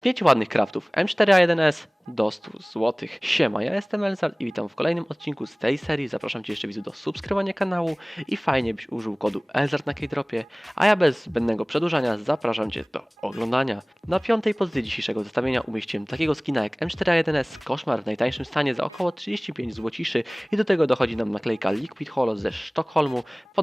5 ładnych craftów M4A1S do 100 zł. Siema, ja jestem Elzal i witam w kolejnym odcinku z tej serii. Zapraszam Cię jeszcze widzu do subskrybowania kanału i fajnie byś użył kodu Elzar na Keydropie, a ja bez zbędnego przedłużania zapraszam Cię do oglądania. Na piątej pozycji dzisiejszego zestawienia umieściłem takiego skina jak M4A1S Koszmar w najtańszym stanie za około 35 złociszy i do tego dochodzi nam naklejka Liquid Holo ze Sztokholmu po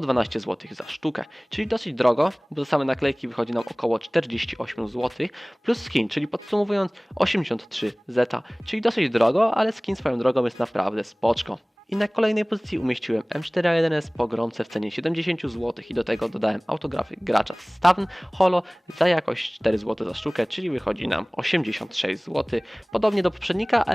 12 zł za sztukę, czyli dosyć drogo, bo za same naklejki wychodzi nam około 48 zł plus skin, czyli podsumowując 83 zeta, czyli dosyć drogo, ale skin swoją drogą jest naprawdę spoczko. I na kolejnej pozycji umieściłem M4A1S po gromce w cenie 70 zł i do tego dodałem autografy gracza Stavn Holo za jakość 4 zł za sztukę, czyli wychodzi nam 86 zł. Podobnie do poprzednika, a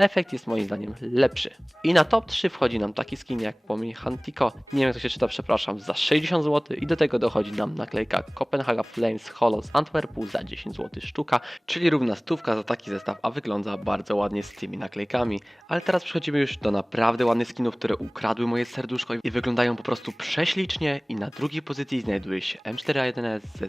efekt jest moim zdaniem lepszy. I na top 3 wchodzi nam taki skin jak Płomień Hantico, nie wiem jak to się czyta, przepraszam, za 60 zł i do tego dochodzi nam naklejka Copenhaga Flames Holo z Antwerpu za 10 zł sztuka, czyli równa stówka za taki zestaw, a wygląda bardzo ładnie z tymi naklejkami. Ale teraz przechodzimy już do naprawdę ładnych skinów, które ukradły moje serduszko i wyglądają po prostu prześlicznie i na drugiej pozycji znajduje się M4A1S ze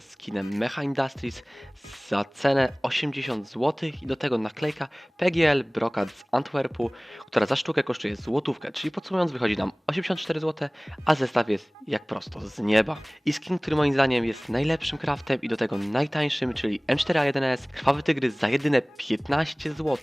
skinem Mecha Industries za cenę 80 zł i do tego naklejka PGL Brokat z Antwerpu, która za sztukę kosztuje złotówkę, czyli podsumując wychodzi nam 84 zł, a zestaw jest jak prosto z nieba. I skin, który moim zdaniem jest najlepszym craftem i do tego najtańszym, czyli M4A1S Krwawy Tygrys za jedyne 15 zł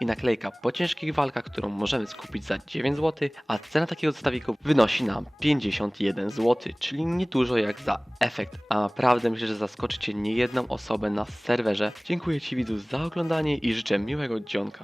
i naklejka po ciężkich walkach, którą możemy skupić za 9 zł, a cena takiego zestawiku wynosi nam 51 zł, czyli niedużo jak za efekt, a naprawdę myślę, że zaskoczycie niejedną osobę na serwerze. Dziękuję Ci widzu za oglądanie i życzę miłego dzionka.